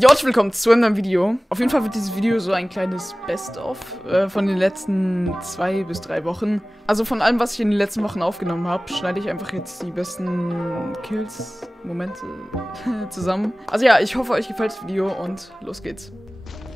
Ja, herzlich willkommen zu einem neuen Video. Auf jeden Fall wird dieses Video so ein kleines Best-of äh, von den letzten zwei bis drei Wochen. Also von allem, was ich in den letzten Wochen aufgenommen habe, schneide ich einfach jetzt die besten Kills, Momente zusammen. Also ja, ich hoffe, euch gefällt das Video und los geht's.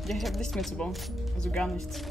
Ja, ich habe nichts mehr zu bauen. Also gar nichts.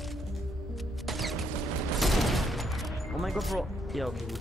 Oh mein Gott, Bro. Ja, okay, gut.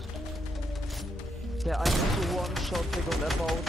Der eine so One-Shot, Digga, und er baut.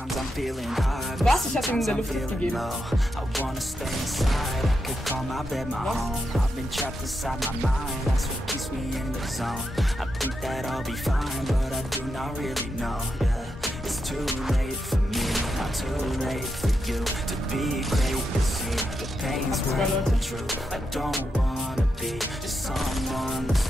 Sometimes I'm feeling high, Was? Ich hab ihm in der Luft gegeben. I wanna stay inside, I could call my bed my home. I've been trapped inside my mind, that's what keeps me in the zone. I think that I'll be fine, but I do not really know. Yeah, it's too late for me, not too late for you to be great to see. The pain's worth the truth. I don't wanna be just someone that's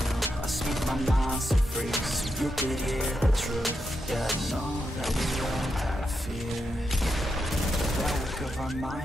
new. I speak my mind so free, so you could hear the truth. Yeah, I know that we all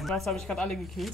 Was habe ich gerade alle gekillt?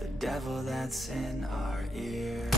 the devil that's in our ear.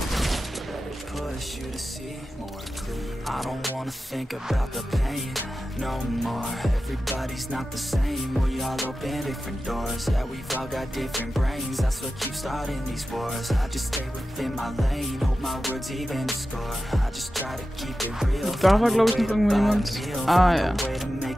Let it push you to see more clear. I don't wanna think about the pain no more. Everybody's not the same. We all open different doors. Yeah, we've all got different brains. That's what keeps starting these wars. I just stay within my lane. Hope my words even score. I just try to keep it real. Da war, glaube ich, noch irgendwo jemand. Ah, ja.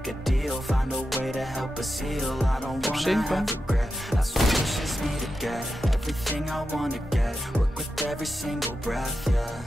Make a deal. Find a way to help us heal. I don't wanna have regret. That's what pushes me to get everything I wanna get. Work with every single breath, yeah.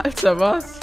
Alter, was?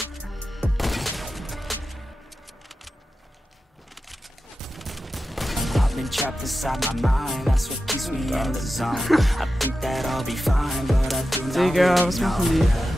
I've been trapped inside my mind. That's what keeps me in the zone. I think that I'll be fine, but I do not Digga, was machen die?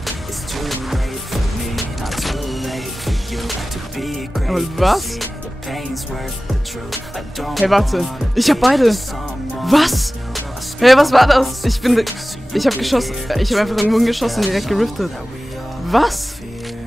Aber to was? see. The pain's worth the truth. I don't Hey, warte. wanna Ich hab be beide. someone Was? new. I speak Hey, was my war mind das? so Ich bin. free, so you Ich hab could geschossen. hear Ich hab einfach irgendwo hingeschossen und direkt geriftet. that we all Was? fear.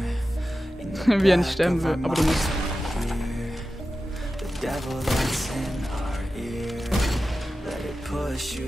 In the Wie er nicht back sterben of will, our aber du musst.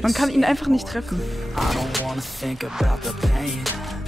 Man kann ihn einfach nicht treffen.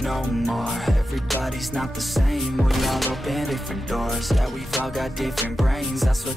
No more. Everybody's not the same. We all open different doors. Yeah, we've all got different brains. That's what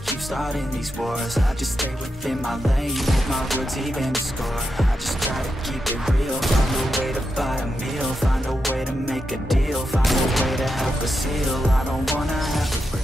these wars. I just stay within my lane. My words even score. I just try to keep it real. Find a way to buy a meal. Find a way to make a deal. Find a way to help. I don't wanna have regret.